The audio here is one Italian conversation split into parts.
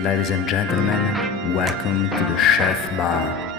Ladies and gentlemen, welcome to the Chef Bar.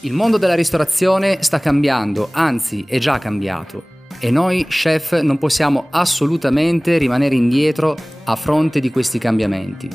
Il mondo della ristorazione sta cambiando, anzi è già cambiato. E noi, chef, non possiamo assolutamente rimanere indietro a fronte di questi cambiamenti.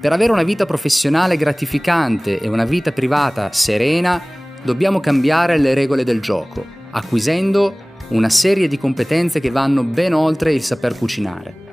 Per avere una vita professionale gratificante e una vita privata serena, dobbiamo cambiare le regole del gioco, acquisendo una serie di competenze che vanno ben oltre il saper cucinare.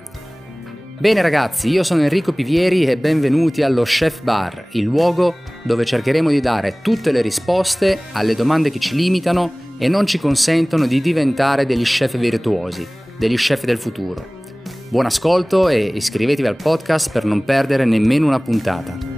Bene ragazzi, io sono Enrico Pivieri e benvenuti allo Chef Bar, il luogo dove cercheremo di dare tutte le risposte alle domande che ci limitano e non ci consentono di diventare degli chef virtuosi, degli chef del futuro. Buon ascolto e iscrivetevi al podcast per non perdere nemmeno una puntata.